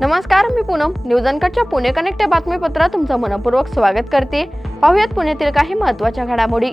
नमस्कार मी पूनम. न्यूज अनकटच्या पुणे कनेक्ट या बातमीपत्रात तुमचं मनपूर्वक स्वागत करते. पाहुयात पुण्यातील काही महत्त्वाच्या घडामोडी.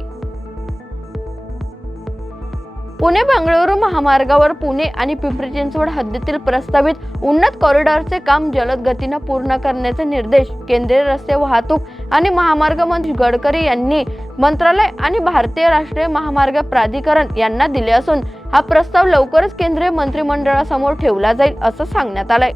पुणे बंगळुरू महामार्गावर पुणे आणि पिंपरी चिंचवड हद्दीतील प्रस्तावित उन्नत कॉरिडॉरचे काम जलद गतीनं पूर्ण करण्याचे निर्देश केंद्रीय रस्ते वाहतूक आणि महामार्ग मंत्री गडकरी यांनी मंत्रालय आणि भारतीय राष्ट्रीय महामार्ग प्राधिकरण यांना दिले असून हा प्रस्ताव लवकरच केंद्रीय मंत्रिमंडळासमोर ठेवला जाईल असं सांगण्यात आलंय.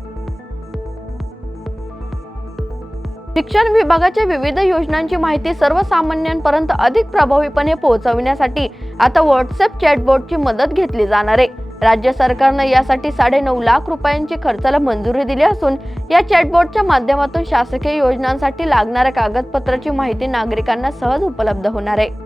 शिक्षण विभागाच्या विविध योजनांची माहिती सर्वसामान्यांपर्यंत अधिक प्रभावीपणे पोहोचविण्यासाठी आता व्हॉट्सअप चॅटबोर्डची मदत घेतली जाणार आहे. राज्य सरकारनं यासाठी साडेनऊ लाख रुपयांची खर्चाला मंजुरी दिली असून या चॅटबोटच्या माध्यमातून शासकीय योजनांसाठी लागणाऱ्या कागदपत्राची माहिती नागरिकांना सहज उपलब्ध होणार आहे.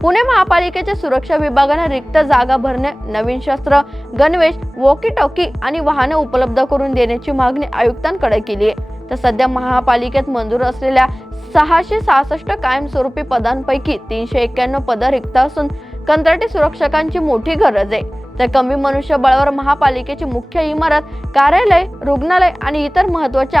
पुणे महापालिकेच्या सुरक्षा विभागाने रिक्त जागा भरणे नवीन शस्त्र गणवेश वॉकी टॉकी आणि वाहने उपलब्ध करून देण्याची मागणी आयुक्तांकडे केली आहे तर सध्या महापालिकेत मंजूर असलेल्या सहाशे सहासष्ट कायमस्वरूपी पदांपैकी तीनशे एक्क्याण्णव पदं रिक्त असून कंत्राटी सुरक्षकांची मोठी गरज आहे. तर कमी मनुष्यबळावर महापालिकेची मुख्य इमारत कार्यालय रुग्णालय आणि इतर महत्त्वाच्या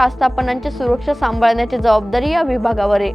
आस्थापनांची सुरक्षा सांभाळण्याची जबाबदारी या विभागावर आहे.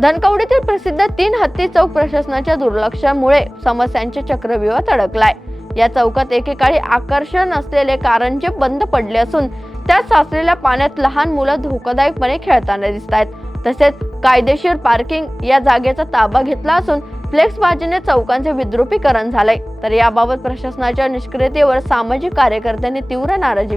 धनकवडीतील प्रसिद्ध तीन हत्ती चौक प्रशासनाच्या दुर्लक्षामुळे समस्यांचे चक्रव्यूहात अडकलाय या चौकात एकेकाळी आकर्षण असलेले कारंजे बंद पडले असून त्यात साचलेल्या पाण्यात लहान मुलं धोकादायकपणे खेळताना दिसत आहेत तसेच कायदेशीर पार्किंग या जागेचा ताबा घेतला असून फ्लेक्स बाजीने चौकांचे विद्रुपीकरण झालंय. तर याबाबत प्रशासनाच्या निष्क्रियतेवर सामाजिक कार्यकर्त्यांनी तीव्र नाराजी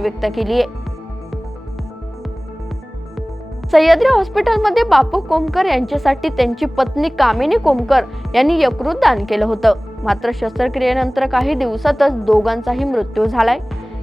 व्यक्त केली आहे सह्याद्री हॉस्पिटलमध्ये बापू कोमकर यांच्यासाठी त्यांची पत्नी कामिनी कोमकर यांनी यकृत दान केलं होतं. मात्र शस्त्रक्रियेनंतर काही दिवसातच दोघांचाही मृत्यू झालाय.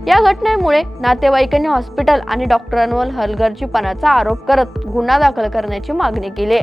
या घटनेमुळे नातेवाईकांनी हॉस्पिटल आणि डॉक्टरांवर हलगर्जीपणाचा आरोप करत गुन्हा दाखल करण्याची मागणी केली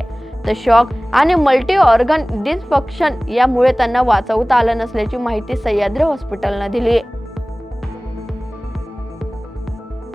तर शॉक आणि मल्टी ऑर्गन डिस्फंक्शन यामुळे त्यांना वाचवता आलं नसल्याची माहिती सह्याद्री हॉस्पिटलनं दिली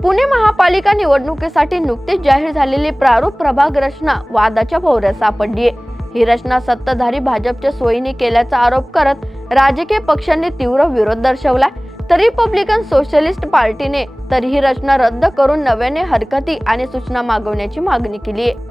पुणे महापालिका निवडणुकीसाठी नुकतीच जाहीर झालेली प्रारूप प्रभाग रचना वादाच्या भोवऱ्यात सापडलीये. ही रचना सत्ताधारी भाजपच्या सोयीने केल्याचा आरोप करत राजकीय पक्षांनी तीव्र विरोध दर्शवला तर रिपब्लिकन सोशलिस्ट पार्टीने तर ही रचना रद्द करून नव्याने हरकती आणि सूचना मागवण्याची मागणी केली आहे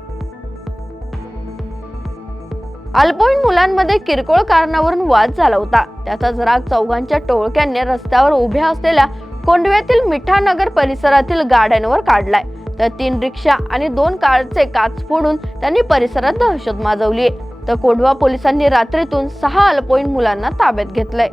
अल्पवयीन मुलांमध्ये किरकोळ कारणावरून वाद झाला होता. त्याचाच राग चौघांच्या टोळक्यांनी रस्त्यावर उभ्या असलेल्या कोंडव्यातील मिठानगर परिसरातील गाड्यांवर काढलाय. तर तीन रिक्षा आणि दोन कारचे काच फोडून त्यांनी परिसरात दहशत माजवली तर कोंढवा पोलिसांनी रात्रीतून सहा अल्पवयीन मुलांना ताब्यात घेतलंय.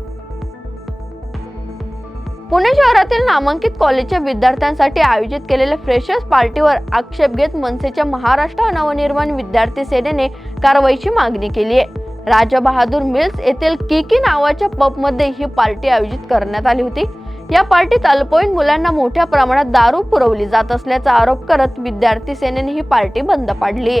पुणे शहरातील नामांकित कॉलेजच्या विद्यार्थ्यांसाठी आयोजित केलेल्या फ्रेशर्स पार्टीवर आक्षेप घेत मनसेच्या महाराष्ट्र नवनिर्माण विद्यार्थी सेनेने कारवाईची मागणी केली आहे. राजा बहादूर मिल्स येथील किकी नावाच्या पबमध्ये ही पार्टी आयोजित करण्यात आली होती. या पार्टीत अल्पवयीन मुलांना मोठ्या प्रमाणात दारू पुरवली जात असल्याचा आरोप करत विद्यार्थी सेनेने ही पार्टी बंद पाडली.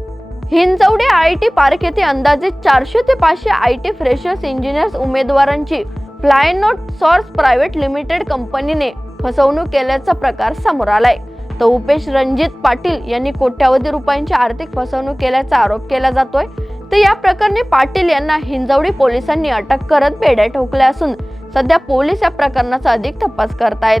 हिंजवडे आय टी पार्क येथे अंदाजे चारशे ते पाचशे आय टी फ्रेशर्स इंजिनियर्स उमेदवारांची फ्लायनोट सॉर्स प्रायव्हेट लिमिटेड कंपनीने फसवणूक केल्याचा प्रकार समोर आलाय. तर उपेश रणजित पाटील यांनी कोट्यावधी रुपयांची आर्थिक फसवणूक केल्याचा आरोप केला जातोय. तर या प्रकरणी पाटील यांना हिंजवडी पोलिसांनी अटक करत बेड्या ठोकल्या असून सध्या पोलीस या प्रकरणाचा अधिक तपास करतायत.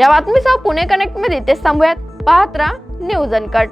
या बातमीसह पुणे कनेक्टमध्ये इथेच थांबूयात. पाहत राहा न्यूज अनकट